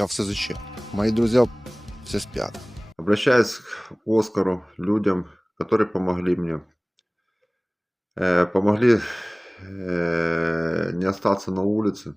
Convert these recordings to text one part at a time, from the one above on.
Я в СЗЧ. Мои друзья все спят. Обращаюсь к Оскару, людям, которые помогли мне. Э, помогли э, не остаться на улице,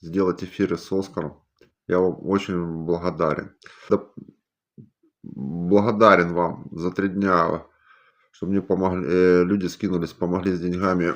сделать эфиры с Оскаром. Я вам очень благодарен. Да, благодарен вам за три дня, что мне помогли, э, люди скинулись, помогли с деньгами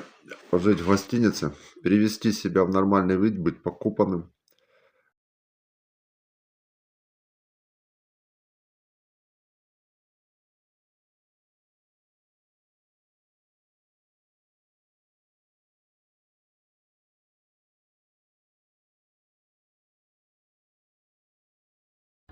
пожить в гостинице, перевести себя в нормальный вид, быть покупанным.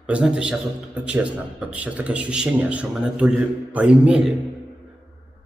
Вы знаете, сейчас вот, честно, вот сейчас такое ощущение, что мене то ли поимели,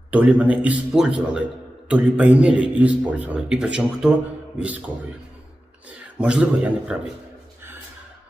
то ли мене использовали, то ли поимели і использовали. І причому хто? Військовий. Можливо, я не правий.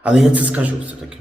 Але я це скажу все-таки.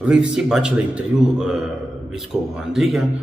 Ви всі бачили інтерв'ю е, військового Андрія е,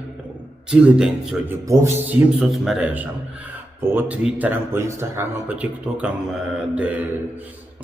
цілий день сьогодні по всім соцмережам, по твіттерам, по інстаграмам, по тіктокам, е, де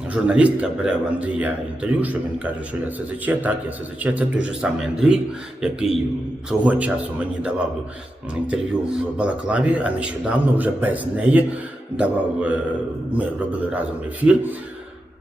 журналістка бере в Андрія інтерв'ю, що він каже, що я СЗЧ, так, я СЗЧ. Це той же самий Андрій, який свого часу мені давав інтерв'ю в Балаклаві, а нещодавно вже без неї давав. е, Ми робили разом ефір.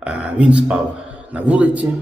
Е, Він спав на вулиці,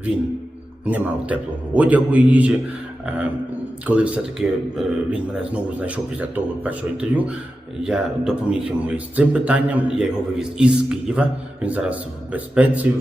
він не мав теплого одягу і їжі. Е, Коли все-таки е, він мене знову знайшов після того першого інтерв'ю, я допоміг йому із цим питанням. Я його вивіз із Києва. Він зараз в безпеці,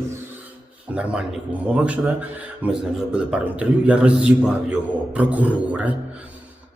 в нормальних умовах живе. Ми з ним зробили пару інтерв'ю. Я роззібав його прокурора.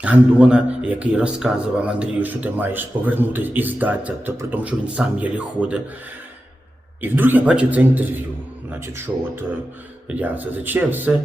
Гандона, який розказував Андрію, що ти маєш повернутися і здатися, при тому, що він сам єлі ходить. І вдруг я бачу це інтерв'ю. Значить, що от е, я СЗЧ, все.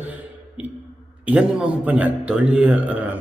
Я не можу поняти, то ли е,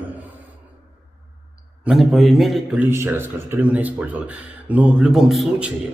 мене поимели, то ли, ще раз скажу, то ли мене использовали. Ну, в будь-якому случаї,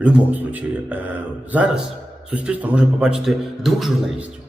в будь-якому случаї, е, зараз суспільство може побачити двох журналістів.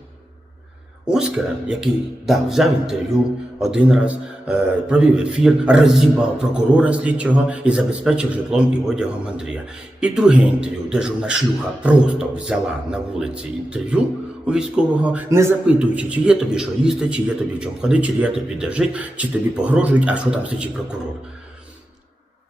Оскара, який да, взяв інтерв'ю один раз, е, провів ефір, роззібав прокурора слідчого і забезпечив житлом і одягом Андрія. І друге інтерв'ю, де журна шлюха просто взяла на вулиці інтерв'ю у військового, не запитуючи, чи є тобі що їсти, чи є тобі в чому ходити, чи є тобі де жити, чи тобі погрожують, а що там слідчий прокурор.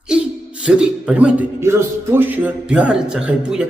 І сидить, розумієте, і розпощує, піариться, хайпує.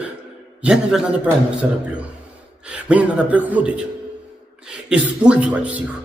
Я, мабуть, неправильно все роблю. Мені треба приходити использовать всіх.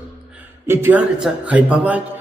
І піариться, хайпувати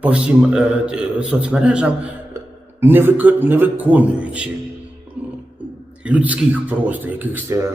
по всім е, соцмережам, не, вик... не виконуючи людських просто якихось е,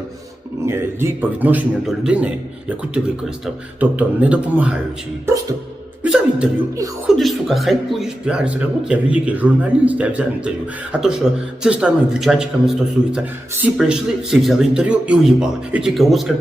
дій по відношенню до людини, яку ти використав. Тобто не допомагаючи їй. Просто взяв інтерв'ю і ходиш, сука, хайпуєш, піаришся. От я великий журналіст, я взяв інтерв'ю. А то, що це ж саме дівчатчиками стосується. Всі прийшли, всі взяли інтерв'ю і уїбали. І тільки Оскар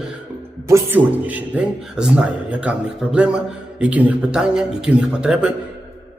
по сьогоднішній день знає, яка в них проблема, які в них питання, які в них потреби,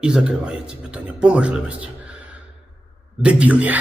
і закриває ці питання по можливості. Дебіл я.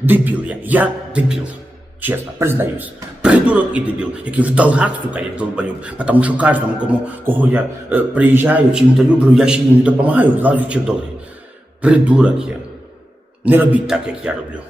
Дебіл я. Я дебіл. Чесно, признаюсь. Придурок і дебіл, який в долгах, сука, як долбоюб. Тому що кожному, кому, кого я е, приїжджаю чи інтерв'ю я ще їм не допомагаю, злазючи в долги. Придурок я. Не робіть так, як я роблю.